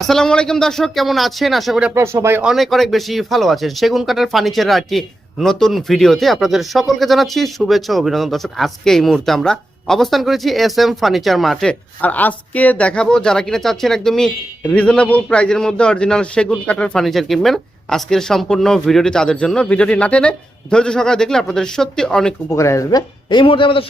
আসসালামু আলাইকুম দর্শক, কেমন আছেন? আশা করি আপনারা সবাই অনেক অনেক বেশি ভালো আছেন। সেগুন কাঠের ফার্নিচারের একটি নতুন ভিডিওতে আপনাদের সকলকে জানাচ্ছি শুভেচ্ছা অভিনন্দন। দর্শক, আজকে এই মুহূর্তে আমরা অবস্থান করেছি এস এম ফার্নিচার মার্টে। আর আজকে দেখাবো যারা কিনা চাচ্ছেন একদমই রিজনেবল প্রাইজের মধ্যে অরিজিনাল সেগুন কাঠের ফার্নিচার কিনবেন, আজকের সম্পূর্ণ ভিডিওটি তাদের জন্য। ভিডিওটি না টেনে ধৈর্য সহকারে দেখলে আপনাদের সত্যি অনেক উপকারে আসবে। এই মুহূর্তে আমাদের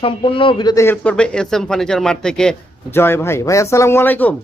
সম্পূর্ণ ভিডিওতে হেল্প করবে এস এম ফার্নিচার মার্ট থেকে জয় ভাই। ভাই, আসসালামু আলাইকুম।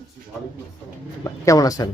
কেমন আছেন?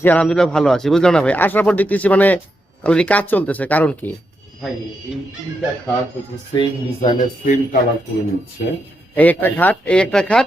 জি আলহামদুলিল্লাহ ভালো আছি বুঝলাম না ভাই। আসার পর দেখতেছি মানে অলরেডি কাজ চলতেছে কারণ কি? ভাই এই তিনটা খাট সেম ডিজাইনের সেম কালার করে নিচ্ছে। এই একটা খাট এই একটা খাট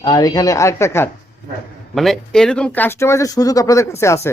আর এখানে আরেকটা খাট। হ্যাঁ। মানে এরকম কাস্টমাইজের সুযোগ আপনাদের কাছে আছে?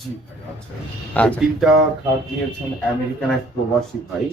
জি আচ্ছা। তিনটা খাট নিয়েছেন আমেরিকান এক প্রবাসী ভাই।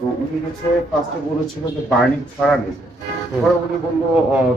তো উনি হচ্ছে ফার্স্টে বলেছিল যে বার্নিং ছাড়া নেবে। পরে উনি বলল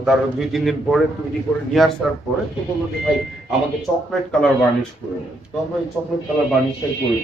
তার দুই তিন দিন পরে তৈরি করে নিয়ে আসার পরে তো বলল যে ভাই আমাকে চকলেট কালার বার্নিশ করে তো আমরা এই চকলেট কালার বার্নিশটাই করে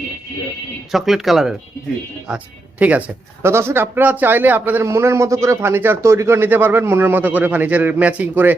চকলেট কালারের জি। আচ্ছা ঠিক আছে। তো দর্শক আপনারা চাইলে আপনাদের মনের মতো করে ফার্নিচার তৈরি করে নিতে পারবেন মনের মতো করে ফার্নিচারের ম্যাচিং করে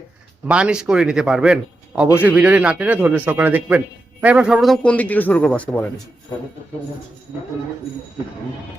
বার্নিশ করে নিতে পারবেন। অবশ্যই ভিডিওটি না টেনে ধৈর্য সহকারে দেখবেন। ভাই আমরা সর্বপ্রথম কোন দিক থেকে শুরু করব আজকে বলেন? থেকে।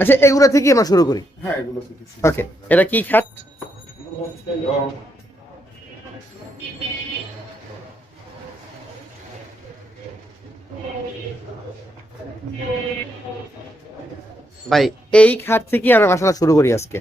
আচ্ছা এগুলো থেকেই আমরা শুরু করি। হ্যাঁ এগুলো থেকে ওকে এটা কি খাট? ভাই এই খাট থেকেই আমরা মশলা শুরু করি আজকে।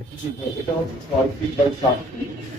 এটা হচ্ছে ফিট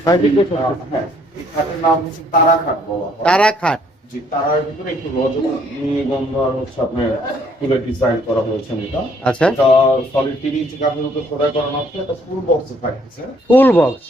বাই ফিট। ফিট হ্যাঁ, এই খাটের নাম হচ্ছে তারা খাট বলা তারা খাট। জি, তারার ভিতরে একটু রজনীগন্ধা আর হচ্ছে আপনার ফুলের ডিজাইন করা হয়েছে এটা। আচ্ছা এটা solid তিন ইঞ্চি কাঠের খোদাই করানো আছে, এটা box এ থাকতেছে। ফুল বক্স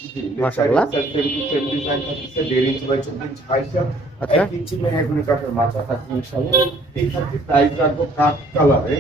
মাশাআল্লাহ। same to same দেড় ইঞ্চি বাই চোদ্দ ইঞ্চি। এক ইঞ্চি মেহগনি কাঠের মাচা থাকবে ইনশাআল্লাহ। এই price রাখব কাঠ কালারে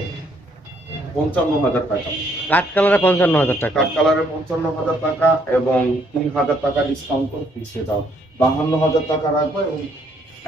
পঞ্চান্ন হাজার টাকা কাঠ কালারে পঞ্চান্ন হাজার টাকা কাঠ কালারে পঞ্চান্ন হাজার টাকা এবং তিন হাজার টাকা ডিসকাউন্ট করে ফিক্সে দাও বাহান্ন হাজার টাকা রাখব এবং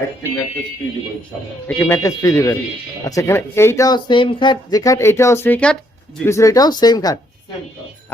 একটি ম্যাট্রেস ফ্রি দিবেন। আচ্ছা এখানে এইটাও সেম খাট যে খাট এইটাও সেই খাট। পিছনে এটাও সেম খাট?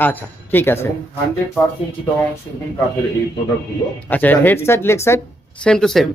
আচ্ছা ঠিক আছে। সেগুন কাঠের এই আচ্ছা head side leg side same to same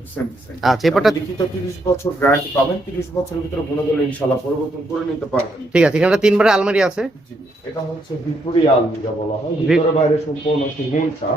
আচ্ছা, এবারটা- লিখিত তিরিশ বছর গ্যারান্টি পাবেন। তিরিশ বছরের ভিতরে দিলে ইনশাআল্লাহ পরিবর্তন করে নিতে পারবেন। ঠিক আছে এখানে তিনবার আলমারি আছে। জি, এটা হচ্ছে ভিক্টোরিয়া আলমিরা বলা হয়। ভিতরে বাইরে সম্পূর্ণ কাঠ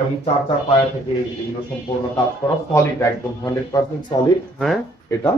এবং চার চার পায়া থেকে এগুলো সম্পূর্ণ কাজ করা সলিড একদম হান্ড্রেড পার্সেন্ট সলিড হ্যাঁ। এটা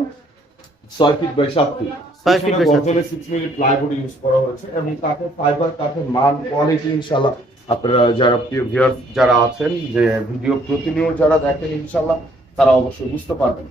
ছয় ফিট বাই সাত ফিট ছয় সাত গর্জনে সিক্স মিনিট প্লাইউড ইউজ করা হয়েছে এবং কাঠের ফাইবার কাঠের মান কোয়ালিটি ইনশাল্লাহ আপনারা যারা প্রিয় ভিউয়ার যারা আছেন যে ভিডিও প্রতিনিয়ত যারা দেখেন ইনশাল্লাহ তারা অবশ্যই বুঝতে পারবেন।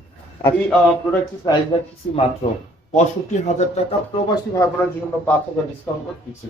এই প্রোডাক্টের প্রাইস রাখছি মাত্র পঁয়ষট্টি হাজার টাকা। প্রবাসী ভাই বোনের জন্য পাঁচ হাজার ডিসকাউন্ট করে দিচ্ছি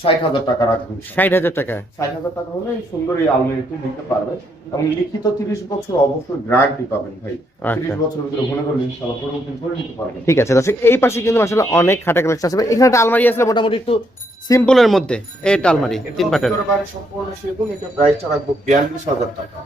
ষাট হাজার টাকা রাখবেন ষাট হাজার টাকা? ষাট হাজার টাকা হলে এই সুন্দর এই আলমারিটি নিতে পারবেন। এবং লিখিত তিরিশ বছর অবশ্যই গ্যারান্টি পাবেন ভাই। আচ্ছা। তিরিশ বছরের ভিতরে মনে করলে ইনশাল্লাহ করে নিতে পারবেন। ঠিক আছে দর্শক এই পাশে কিন্তু আসলে অনেক খাটা কালেকশন আছে। এখানে একটা আলমারি আসলে মোটামুটি একটু সিম্পলের মধ্যে এইটা আলমারি তিন পাটের ভিতরে সম্পূর্ণ সেগুন এটা প্রাইসটা রাখব বিয়াল্লিশ হাজার টাকা।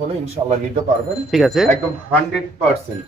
হলে নিতে পারবেন। ঠিক আছে। একদম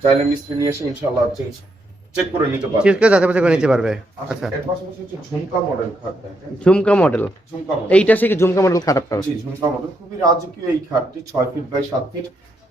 চাইলে মিস্ত্রি নিয়ে এসে ইনশাল্লাহ চেক করে নিতে করে করে পারবে। আচ্ছা আচ্ছা। এর পাশাপাশি হচ্ছে jhumka model jhumka model jhumka model এইটা সে কি ঝুমকা মডেল জি ঝুমকা মডেল খুবই রাজকীয় এই খাটটি ছয় ফিট বাই সাত ফিট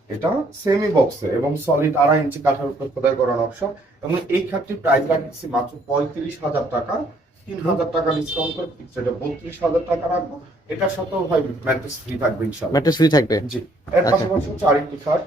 এটা সেমি বক্সে এবং সলিড আড়াই ইঞ্চি কাঠের উপর খোদাই করা নকশা এবং এই খাটটির প্রাইস রাখছি মাত্র পঁয়ত্রিশ হাজার টাকা। তিন হাজার টাকা ডিসকাউন্ট করে ফিক্স এটা বত্রিশ হাজার টাকা রাখব। এটার সাথেও ভাই ম্যাট্রেস ফ্রি থাকবে ইনশাল্লাহ ম্যাট্রেস ফ্রি থাকবে? জি। এর আচ্ছা। পাশাপাশি হচ্ছে আরেকটি খাট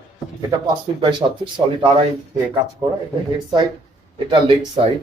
এটা পাঁচ ফিট বাই সাত ফিট সলিড আড়াই কাজ করা। এটা হেড সাইড এটা লেগ সাইড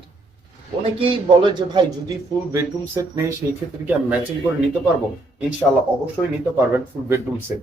অনেকেই বলে যে ভাই যদি ফুল বেডরুম সেট নেই সেই ক্ষেত্রে কি আমি ম্যাচিং করে নিতে পারব? ইনশাআল্লাহ অবশ্যই নিতে পারবেন ফুল বেডরুম সেট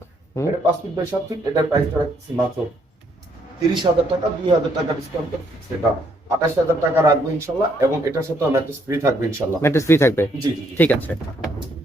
এটা পাঁচ ফিট বাই সাত ফিট এটার প্রাইসটা রাখছি মাত্র তিরিশ হাজার টাকা দুই হাজার টাকা ডিসকাউন্ট সেটা আঠাশ হাজার টাকা রাখব ইনশাল্লাহ এবং এটার সাথে ম্যাট্রেস ফ্রি থাকবে ইনশাল্লাহ। ম্যাট্রেস ফ্রি থাকবে? জি ঠিক আছে।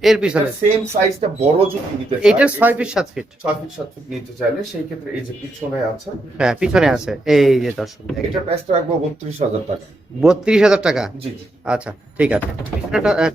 এর পিছনে? সেম সাইজটা বড় যদি নিতে চান, এইটার ছয় ফিট সাত ফিট ছয় ফিট সাত ফিট নিতে চাইলে সেই ক্ষেত্রে এই যে পিছনে আছে হ্যাঁ পিছনে আছে। এই যে দর্শক এটা প্রাইসটা রাখব বত্রিশ হাজার টাকা। বত্রিশ হাজার টাকা? জি আচ্ছা ঠিক আছে।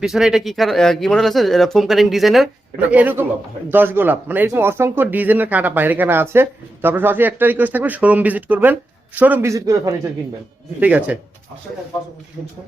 পিছনে এটা কি কার- কি মডেল আছে? ফোম কাটিং ডিজাইনের দশ এরকম গোলাপ ভাই। দশ গোলাপ। মানে এরকম অসংখ্য ডিজাইনের কাটা বাইরে কেনা আছে। তো আপনার সরাসরি একটা রিকোয়েস্ট থাকবে শোরুম ভিজিট করবেন। শোরুম ভিজিট করে ফার্নিচার কিনবেন। ঠিক আছে? করি পাশাপাশি হচ্ছে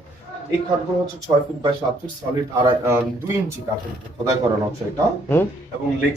এই খাটগুলো হচ্ছে ছয় ফিট বাই সাত ফিট সলিড আড়াই দুই ইঞ্চি কাঠের খোদাই করানো হচ্ছে এটা। এবং লেগ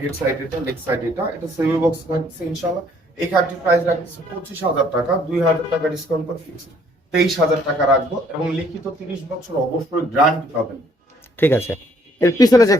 হেড সাইড এটা লেগ সাইড এটা। এটা সেমি বক্স থাকছে ইনশাল্লাহ এই খাটটির প্রাইস রাখছে পঁচিশ হাজার টাকা দুই হাজার টাকা ডিসকাউন্ট করে ফিক্স তেইশ হাজার টাকা রাখব এবং লিখিত তিরিশ বছর অবশ্যই গ্রান্ট পাবেন। ঠিক আছে। এর পিছনে যে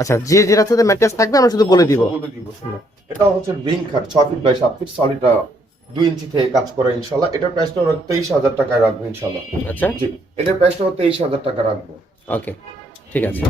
আচ্ছা যে যেটার সাথে ম্যাট্রেস থাকবে আমরা শুধু বলে দিব। এটা হচ্ছে রিং খাট ছয় ফিট বাই সাত ফিট সলিড দুই ইঞ্চি থেকে কাজ করে ইনশাল্লাহ। এটার প্রাইসটা আমরা তেইশ হাজার টাকায় রাখব ইনশাল্লাহ। আচ্ছা। জি এটার প্রাইসটা তেইশ হাজার টাকা রাখব। ওকে ঠিক আছে।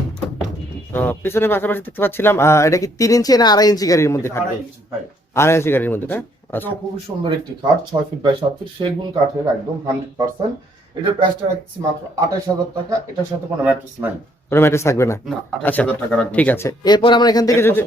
পিছনে পাশাপাশি দেখতে পাচ্ছিলাম এটা কি তিন ইঞ্চি না আড়াই ইঞ্চি গাড়ির মধ্যে থাকবে আড়াই ইঞ্চি, ভাই। আড়াই ইঞ্চি গাড়ির মধ্যে না? আচ্ছা। খুবই সুন্দর একটি খাট ছয় ফিট বাই সাত ফিট সেগুন কাঠের একদম হান্ড্রেড পার্সেন্ট এটার প্রাইসটা রাখছি মাত্র আঠাশ হাজার টাকা এটার সাথে কোনো ম্যাট্রেস নাই। কোনো ম্যাট্রেস থাকবে না। না আচ্ছা, হাজার টাকা রাখব ঠিক আছে। এরপর আমরা এখান থেকে যদি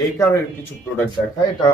লেকারের কিছু প্রোডাক্ট দেখায়। এটা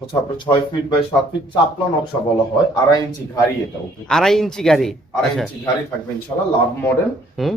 হচ্ছে আপনার ছয় ফিট বাই সাত ফিট চাপলা নকশা বলা হয়। আড়াই ইঞ্চি ঘাড়ি এটা আড়াই ইঞ্চি গাড়ি আড়াই আচ্ছা। ইঞ্চি ঘাড়ি থাকবে ইনশাল্লাহ লাভ মডেল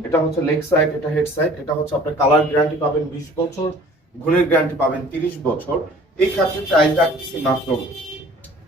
এটা হচ্ছে লেগ সাইড এটা হেড সাইড এটা হচ্ছে আপনার কালার গ্যারান্টি পাবেন বিশ বছর ঘুরের গ্যারান্টি পাবেন তিরিশ বছর। এই খাতের প্রাইস রাখতেছি মাত্র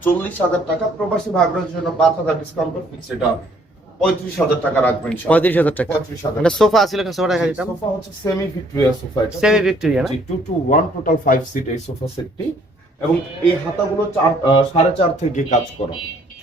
চল্লিশ হাজার টাকা। প্রবাসী ভাগরের জন্য পাঁচ হাজার ডিসকাউন্ট ফিক্স এটা পঁয়ত্রিশ হাজার টাকা রাখবেন পঁয়ত্রিশ হাজার টাকা। পঁয়ত্রিশ হাজার মানে সোফা এখানে সোফা হচ্ছে semi Victoria sofa semi Victoria না? Two two one total five seat এই সোফা সেটটি। এবং এই হাতাগুলো চার সাড়ে চার থেকে কাজ করা।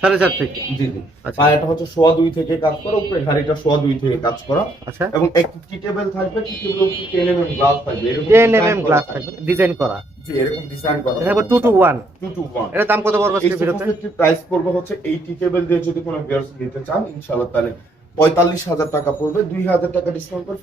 সাড়ে চার থেকে? জি জি। আচ্ছা। পায়াটা হচ্ছে সোয়া দুই থেকে কাজ করা উপরে ঘাড়িটা সোয়া দুই থেকে কাজ করা। আচ্ছা। এবং একটি টি টেবিল থাকবে টি টেবিল উপরে টেন এমএম গ্লাস থাকবে টেন এম design এম করা গ্লাস থাকবে ডিজাইন করা। জি এরকম ডিজাইন করা। থাকবে two two one two two one এটার দাম কত পড়বে আজকে ভিডিওতে প্রাইস পড়বে হচ্ছে এই টি টেবিল দিয়ে যদি কোনো ভিউয়ার্স নিতে চান ইনশাআল্লাহ তাহলে পঁয়তাল্লিশ হাজার টাকা পড়বে। দুই হাজার টাকা ডিসকাউন্ট করে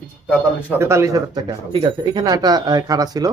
তেতাল্লিশ হাজার টাকা ঠিক আছে এখানে একটা খাড়া ছিল।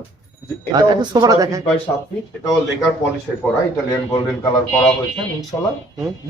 এটাও একটা হচ্ছে সোফাটা ছয় বাই সাত ফিট এটাও লেকার পলিশে করা ইটালিয়ান গোল্ডেন কালার করা হয়েছে ইনশাআল্লাহ।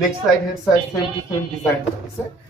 Leg side head side same to same design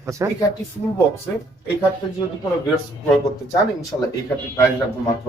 আচ্ছা। এই কার্ডটি ফুল বক্সে এই খাটটা যদি কোনো ভিউয়ার্স ক্রয় করতে চান ইনশাআল্লাহ এই কার্ডটির প্রাইস রাখব মাত্র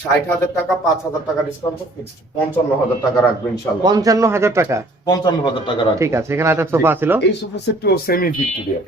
ষাট হাজার টাকা পাঁচ হাজার টাকা ডিসকাউন্ট ফিক্সড পঞ্চান্ন হাজার টাকা রাখব ইনশাআল্লাহ। পঞ্চান্ন হাজার টাকা? পঞ্চান্ন হাজার টাকা রাখব। ঠিক আছে এখানে একটা সোফা ছিল। এই সোফা সেটটি সেমি ভিক্টোরিয়া।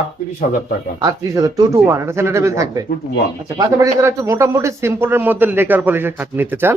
আটত্রিশ হাজার টাকা। আটত্রিশ হাজার টু টু ওয়ান এটা সেন্টার থাকবে। টু টু ওয়ান আচ্ছা পাশাপাশি যারা একটু মোটামুটি সিম্পলের মধ্যে লেকার পলিশের খাট নিতে চান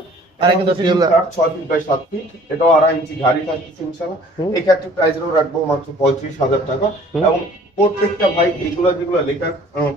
এটাও আড়াই ইঞ্চি গাড়ি থাকছে ইনশাল্লাহ। এই প্রাইস রাখব মাত্র পঁয়ত্রিশ হাজার টাকা। এবং প্রত্যেকটা ভাই এগুলো যেগুলো লেখা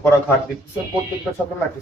করা প্রত্যেকটার সাথে থাকবে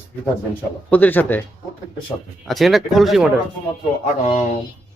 প্রতির সাথে? প্রত্যেকটার সাথে। আচ্ছা এটা খলসি মডেল মাত্র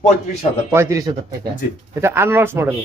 পঁয়ত্রিশ হাজার পঁয়ত্রিশ হাজার টাকা। জি। এটা আনারস মডেল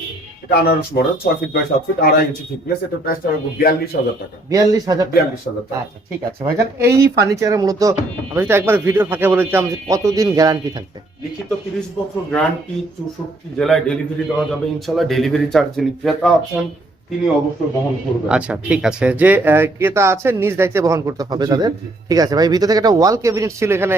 এটা আনারস মডেল ছয় ফিট বাই সাত ফিট আড়াই ইঞ্চি থিকনেস এটা প্রাইসটা রাখব বিয়াল্লিশ হাজার টাকা। বিয়াল্লিশ হাজার বিয়াল্লিশ হাজার টাকা। আচ্ছা ঠিক আছে ভাইজান। এই ফার্নিচারে মূলত আমি যদি একবার ভিডিও ফাঁকে বলেছিলাম যে কতদিন গ্যারান্টি থাকবে? লিখিত তিরিশ বছর গ্যারান্টি চৌষট্টি জেলায় ডেলিভারি দেওয়া যাবে। ইনশাল্লাহ ডেলিভারি চার্জ যিনি ক্রেতা আছেন তিনি অবশ্যই বহন করবেন। আচ্ছা ঠিক আছে। যে ক্রেতা আছে নিজ দায়িত্বে বহন করতে হবে তাদের? ঠিক আছে। ভাই ভিতর থেকে একটা ওয়াল ক্যাবিনেট ছিল এখানে।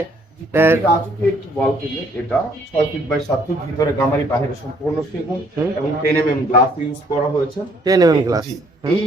রাজকীয় একটি ওয়াল কেবিনেট এটা ছয় ফিট বাই সাত ফিট ভিতরে গামারি বাহিরে সম্পূর্ণ সেগুন এবং ten M M glass use করা হয়েছে। টেন এম গ্লাস এই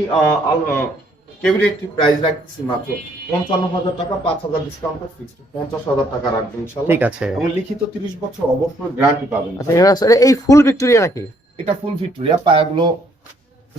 ক্যাবিনেটটি প্রাইস রাখছি মাত্র পঞ্চান্ন হাজার টাকা পাঁচ হাজার ডিসকাউন্ট ফিক্সড পঞ্চাশ হাজার টাকা রাখবেন ইনশাল্লাহ। ঠিক আছে। এবং লিখিত তিরিশ বছর অবশ্যই গ্যারান্টি পাবেন। আচ্ছা এই ফুল ভিক্টোরিয়া নাকি? এটা ফুল ভিক্টোরিয়া পায়াগুলো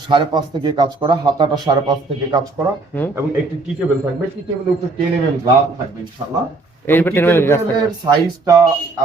সাড়ে পাঁচ থেকে কাজ করা হাতাটা সাড়ে পাঁচ থেকে কাজ করা এবং একটি টি টেবিল থাকবে। টি টেবিলের উপরে টেন এম এম গ্লাস থাকবে ইনশাল্লাহ এর উপরে 10 glass থাকবে। সাইজটা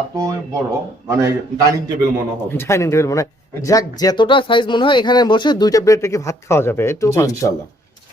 এত বড় মানে ডাইনিং টেবিল মনে হবে। ডাইনিং টেবিল মনে হয়। যাক যতটা সাইজ মনে হয় এখানে বসে দুইটা রেখে ভাত খাওয়া যাবে। একটু ইনশাল্লাহ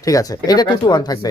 ঠিক আছে। এটা টু টু ওয়ান থাকবে।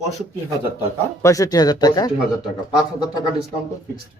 পঁয়ষট্টি হাজার টাকা। পঁয়ষট্টি হাজার টাকা। পঁয়ষট্টি হাজার টাকা। পাঁচ হাজার টাকা ডিসকাউন্ট ফিক্সড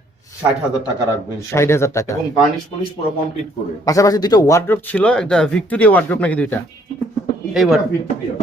ষাট হাজার টাকা রাখবেন ষাট হাজার টাকা। এবং বার্নিশ পলিশ পুরো কমপ্লিট করে পাশাপাশি দুটো ওয়ার্ড্রোপ ছিল একটা ভিক্টোরিয়া ওয়ার্ড্রোপ নাকি দুইটা? এই ভিক্টোরিয়া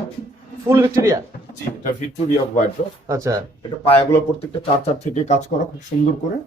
ফুল ভিক্টোরিয়া জি এটা ভিক্টোরিয়া হোয়াইট আচ্ছা। এটা পায়াগুলো প্রত্যেকটা চার চার থেকে কাজ করা খুব সুন্দর করে।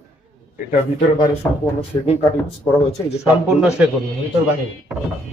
এটা ভিতরে বাইরে সম্পূর্ণ সেগুন কাঠ ইউজ করা হয়েছে। এই যে সম্পূর্ণ সেগুন ভিতর বাহির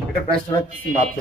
এটা প্রাইসটা রাখছি মাত্র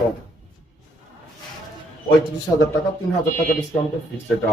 পঁয়ত্রিশ হাজার টাকা তিন হাজার টাকা ডিসকাউন্ট ফিক্স এটা।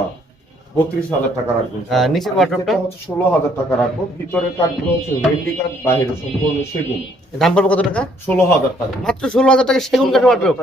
বত্রিশ হাজার টাকা রাখবেন নিচের আর wardrobe টা? নিচেরটা হচ্ছে ষোলো হাজার টাকা রাখব ভিতরের কাঠগুলো হচ্ছে রেন্ডি কাঠ বাইরে সম্পূর্ণ সেগুন। দাম পড়বে কত টাকা? ষোলো হাজার টাকা। মাত্র ষোলো হাজার টাকা সেগুন কাঠের ওয়ার্ড্রোপ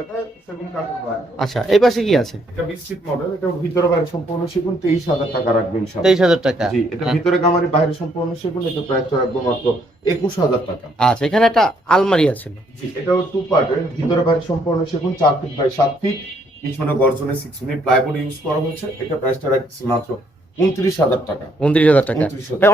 সেগুন কাঠের আচ্ছা এই পাশে কি আছে? এটা বিস্ট্রিট মডেল এটা ভিতরে বাইরে সম্পূর্ণ সেগুন তেইশ হাজার টাকা রাখবেন ইনশাআল্লাহ। তেইশ হাজার টাকা। জি এটা ভিতরে গামারি বাইরে সম্পূর্ণ সেগুন এটা প্রাইস রাখব মাত্র একুশ হাজার টাকা। আচ্ছা এখানে একটা আলমারি আছে। জি এটাও টু পার্টের ভিতরে বাইরে সম্পূর্ণ সেগুন চার ফিট বাই সাত ফিট পিছনে গর্জনে সিক্স মিনিট। প্লাইবোর্ড ইউজ করা হয়েছে। এটা প্রাইসটা রাখছি মাত্র উনত্রিশ হাজার টাকা। উনত্রিশ হাজার টাকা।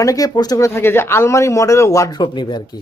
অনেকে প্রশ্ন করে থাকে যে আলমারি মডেলের ওয়ার্ড্রোপ নিবে আর কি।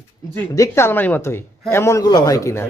দেখতে আলমারি মতোই। হ্যাঁ, এমনগুলো হয় কিনা?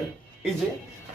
এই যে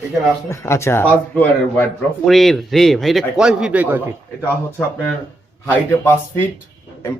এখানে আসলে আচ্ছা। পাঁচ ডোয়ারের ওয়ার্ড্রপ ওরে রে ভাই এটা কয় ফিট বাই কয় ফিট এটা হচ্ছে আপনার হাইটে পাঁচ ফিট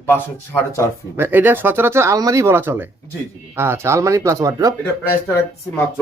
পাশে সাড়ে চার ফিট এটা সচরাচর আলমারি বলা চলে। জি জি জি। আচ্ছা আলমারি প্লাস ওয়ার্ড্রোপ এটা প্রাইসটা রাখতেছি মাত্র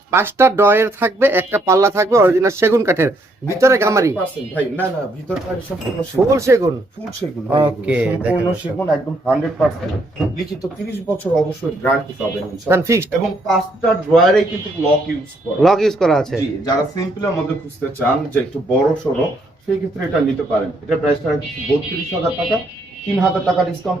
পাঁচটা ডয়ের থাকবে একটা পাল্লা থাকবে অরিজিনাল সেগুন কাঠের। ভিতরে গামারি। ভাই না না ভিতর সম্পূর্ণ ফুল সেগুন। ফুল সেগুন Okay, সম্পূর্ণ সেগুন একদম হান্ড্রেড পার্সেন্ট লিখিত তিরিশ বছর অবশ্যই গ্যারান্টি পাবেন ইনশাআল্লাহ। ফিক্সড এবং পাঁচটা ড্রয়ারে কিন্তু লক ইউজ করে। লক ইউজ করা আছে। জি যারা সিম্পলের মধ্যে খুঁজতে চান যে একটু বড় সড়ো সেই ক্ষেত্রে এটা নিতে পারেন। এটা প্রাইসটা বত্রিশ হাজার টাকা। তিন হাজার টাকা ডিসকাউন্ট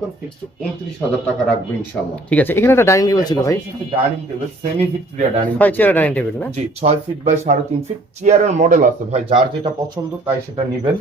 করে ফিক্সড উনত্রিশ হাজার টাকা রাখবে ইনশাল্লাহ ঠিক আছে এখানে একটা ডাইনিং টেবিল ছিল ভাই। Dining table semi Victoria dining ছয় চেয়ার ডাইনিং টেবিল না? জি ছয় ফিট বাই সাড়ে তিন ফিট চেয়ারের মডেল আছে ভাই যার যেটা পছন্দ তাই সেটা নিবেন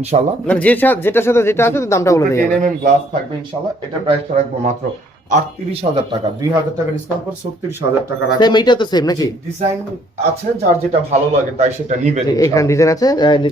ইনশাল্লাহ মানে যে সা- যেটার সাথে যেটা আছে দামটা বলে টেন গ্লাস থাকবে ইনশাল্লাহ এটা প্রাইসটা রাখব মাত্র আটত্রিশ হাজার টাকা। দুই হাজার টাকা ডিসকাউন্ট করে ছত্রিশ হাজার টাকা রাখব। সেম তো সেম নাকি? ডিজাইন আছে যার যেটা ভালো লাগে তাই সেটা নিবেন এখানে ডিজাইন আছে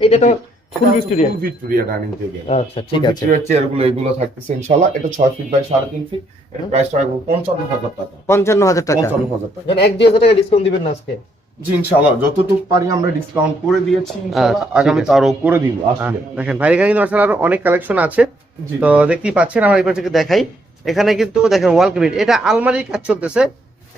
এটা তো full Victoria. Full Victoria dining table আচ্ছা ঠিক আছে। চেয়ারগুলো এগুলো থাকতেছে ইনশাল্লাহ এটা ছয় ফিট বাই সাড়ে তিন ফিট এটা প্রাইসটা রাখব পঞ্চান্ন হাজার টাকা। পঞ্চান্ন হাজার টাকা। পঞ্চান্ন হাজার টাকা। এখানে এক দুই টাকা ডিসকাউন্ট দিবেন না আজকে? জি ইনশাল্লাহ যতটুকু পারি আমরা ডিসকাউন্ট করে দিয়েছি আচ্ছা। আরও করে দিব আসলে। দেখেন ভাই এখানে কিন্তু আরও অনেক কালেকশন আছে। জি তো দেখতেই পাচ্ছেন আমার থেকে দেখাই। এখানে কিন্তু দেখেন ওয়াল ক্যাবিনেট এটা আলমারির কাজ চলতেছে।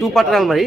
টু পার্টের আলমারি।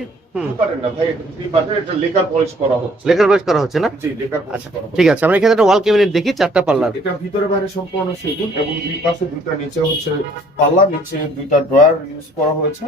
বয়স করা হচ্ছে। না? আচ্ছা করা হচ্ছে। ঠিক আছে আমরা এখানে একটা ওয়াল ক্যাবিনেট দেখি চারটা পাল্লার এটা ভিতরে বাইরে সম্পূর্ণ সেগুন এবং দুই পাশে দুইটা নিচে হচ্ছে পাল্লা নিচে দুইটা ড্রয়ার ইউজ করা হয়েছে।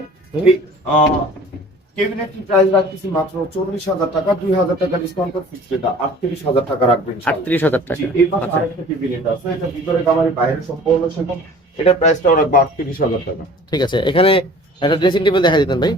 ক্যাবিনেটটি প্রাইস রাখতেছি মাত্র চল্লিশ হাজার টাকা দুই হাজার টাকা ডিসকাউন্ট করে ফিক্সড এটা আটত্রিশ হাজার টাকা রাখবেন আটত্রিশ হাজার টাকা। এই পাশে আচ্ছা। আরেকটা ক্যাবিনেট আছে এটা ভিতরে কামারি বাইরে সম্পূর্ণ সেগুন। এটা প্রাইসটাও রাখব আটত্রিশ হাজার টাকা। ঠিক আছে এখানে একটা ড্রেসিং টেবিল দেখা দিতেন ভাই।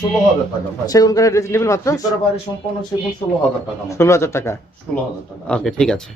ষোলো হাজার টাকা সেগুন কাঠের ড্রেসিং টেবিল মাত্র? বাইরে সম্পূর্ণ সেগুন ষোলো হাজার টাকা ষোলো হাজার টাকা? ষোলো হাজার টাকা। ওকে ঠিক আছে।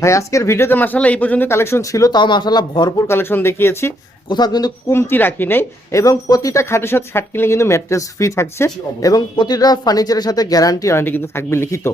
ভাই আজকের ভিডিওতে মাসাল্লাহ এই পর্যন্ত কালেকশন ছিল তাও মাসাল্লাহ ভরপুর কালেকশন দেখিয়েছি। কোথাও কিন্তু কমতি রাখি নাই এবং প্রতিটা খাটের সাথে খাট কিনলে কিন্তু ম্যাট্রেস ফ্রি থাকছে এবং প্রতিটা ফার্নিচারের সাথে গ্যারান্টি ওয়ারেন্টি কিন্তু থাকবে লিখিত।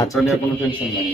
আচ্ছা, কোনো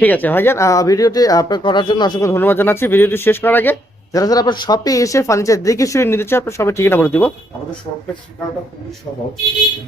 ঠিক আছে ভাইজান ভিডিওটি আপনার করার জন্য অসংখ্য ধন্যবাদ জানাচ্ছি। ভিডিওটি শেষ করার আগে যারা যারা আপনার শপে এসে ফার্নিচার দেখে শুনে নিতে চায় আপনার সবাই ঠিকানা বলে দিব। আমাদের শপের ঠিকানাটা খুবই সহজ।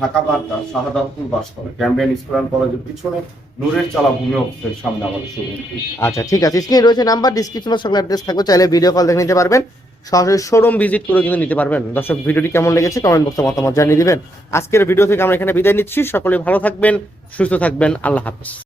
ঢাকা বাড্ডা শাহাদাতপুর বাস করে ক্যাম্বিয়ান স্কুল কলেজের পিছনে নূরের চালা ভূমি অফিসের সামনে আমাদের শোরুম আচ্ছা ঠিক আছে। স্ক্রিনে রয়েছে নাম্বার ডিসক্রিপশনে সকল অ্যাড্রেস থাকবে। চাইলে ভিডিও কল দেখে নিতে পারবেন। সরাসরি শোরুম ভিজিট করে কিন্তু নিতে পারবেন। দর্শক ভিডিওটি কেমন লেগেছে কমেন্ট বক্সে মতামত জানিয়ে দিবেন। আজকের ভিডিও থেকে আমরা এখানে বিদায় নিচ্ছি। সকলে ভালো থাকবেন সুস্থ থাকবেন। আল্লাহ হাফেজ।